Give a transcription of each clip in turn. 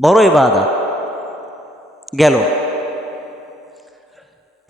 বড় ইবাদত। গেল।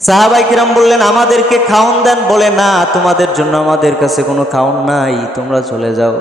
সাহাবাই কিরাম বললেন, আমাদেরকে খাওন দেন। বলে, না, তোমাদের জন্য আমাদের কাছে কোনো খাওন নাই, তোমরা চলে যাও।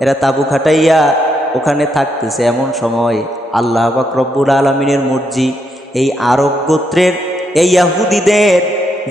এরা তাবু খাটাইয়া ওখানে থাকতেছে। এমন সময় আল্লাহ বাক রব্বুল আলমিনের মর্জি এই আরব গোত্রের, এই ইয়াহুদিদের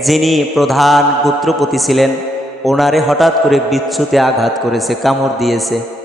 যিনি প্রধান গোত্রপতি ছিলেন, ওনারে হঠাৎ করে বিচ্ছুতে আঘাত করেছে, কামড় দিয়েছে।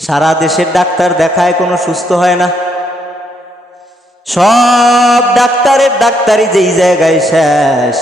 সারা দেশের ডাক্তার দেখায় কোনো সুস্থ হয় না। সব ডাক্তারের ডাক্তারই যেই জায়গায় শেষ।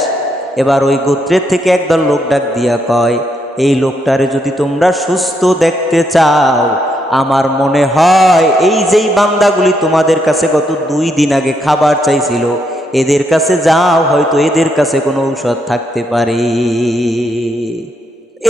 এবার ওই গোত্রের থেকে একদল লোক ডাক দিয়া কয়, এই লোকটারে যদি তোমরা সুস্থ দেখতে চাও, আমার মনে হয় এই যেই বান্দাগুলি তোমাদের কাছে গত দুই দিন আগে খাবার চাইছিল, এদের কাছে যাও, হয়তো এদের কাছে কোনো ঔষধ থাকতে পারে।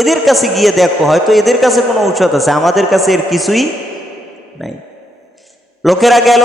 এদের কাছে গিয়ে দেখো, হয়তো এদের কাছে কোনো ঔষধ আছে, আমাদের কাছে এর কিছুই নাই। লোকেরা গেল,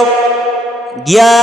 গিয়া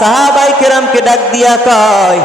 সাহাবাই কেরামকে ডাক দিয়া কয়,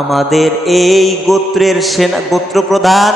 আমাদের এই গোত্রের সেনা গোত্র প্রধান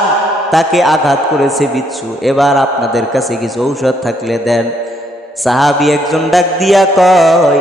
তাকে আঘাত করেছে বিচ্ছু, এবার আপনাদের কাছে কিছু ঔষধ থাকলে দেন। সাহাবি একজন ডাক দিয়া কয়,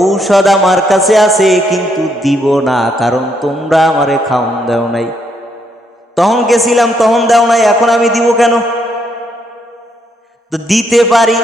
ঔষধ আমার কাছে আছে, কিন্তু দিব না, কারণ তোমরা আমারে খাওন দেও নাই। তখন গেছিলাম, তখন দেও নাই, এখন আমি দিব কেন? তো দিতে পারি,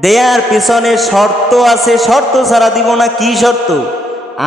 দেয়ার পেছনে শর্ত আছে, শর্ত ছাড়া দিব না, কি শর্ত?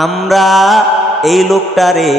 আমরা এই লোকটারে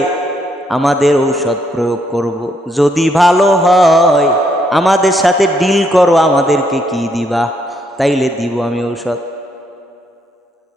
আমাদের ঔষধ প্রয়োগ করব। যদি ভালো হয়, আমাদের সাথে ডিল করো, আমাদেরকে কি দিবা? তাইলে দিব আমি ঔষধ।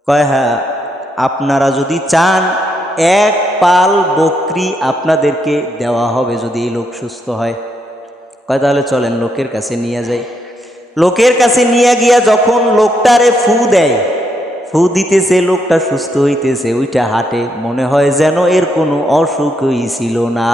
কয় হ্যাঁ আপনারা যদি চান, এক পাল, বকরি আপনাদেরকে দেওয়া হবে যদি এই লোক সুস্থ হয়। কয়, তাহলে চলেন লোকের কাছে নিয়ে যাই। লোকের কাছে নিয়ে গিয়া যখন লোকটারে ফু দেয়, ফু দিতেছে, লোকটা সুস্থ হইতেছে, ওইটা হাটে মনে হয় যেন এর কোনো অসুখই ছিল না।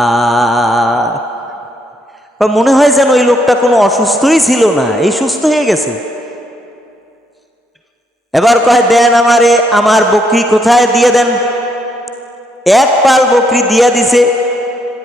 বা মনে হয় যেন ওই লোকটা কোনো অসুস্থই ছিল না, এই সুস্থ হয়ে গেছে। এবার কয়, দেন আমারে, আমার বকরি কোথায়, দিয়ে দেন। এক পাল বকরি দিয়া দিছে।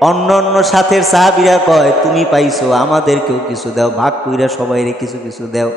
অন্য অন্য সাথের সাহাবিরা কয়, তুমি পাইছো, আমাদেরকেও কিছু দাও, ভাগ কইরা সবাইরে কিছু কিছু দাও।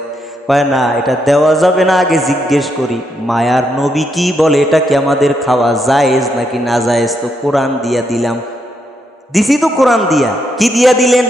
কয়, না, এটা দেওয়া যাবে না, আগে জিজ্ঞেস করি। মায়ার নবী কি বলে, এটা কি আমাদের খাওয়া জায়েজ নাকি না জায়েজ? তো কোরআন দিয়া দিলাম। দিছি তো কোরআন দিয়া। কি দিয়া দিলেন?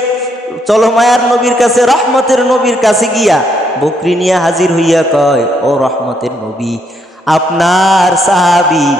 চলো মায়ার নবীর কাছে, রহমতের নবীর কাছে গিয়া বকরি নিয়ে হাজির হইয়া কয়, ও রহমতের নবী, আপনার সাহাবি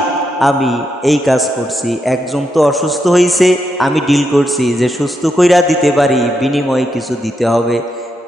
আমি এই কাজ করছি, একজন তো অসুস্থ হয়েছে আমি ডিল করছি যে সুস্থ কইরা দিতে পারি, বিনিময়ে কিছু দিতে হবে।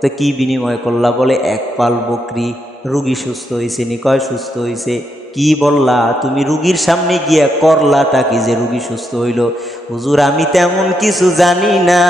তো কি বিনিময় করলা বলে, এক পাল বকরি, রুগী সুস্থ হয়েছে নিকয় সুস্থ হয়েছে কি বললা, তুমি রুগীর সামনে গিয়া করলাটা কি যে রুগী সুস্থ হইল? হুজুর, আমি তেমন কিছু জানি না।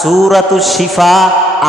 সুরাতু শিফা,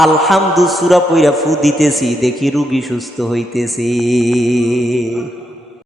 আলহামদু সুরা পইরা ফু দিতেছি, দেখি রুগী সুস্থ হইতেছে।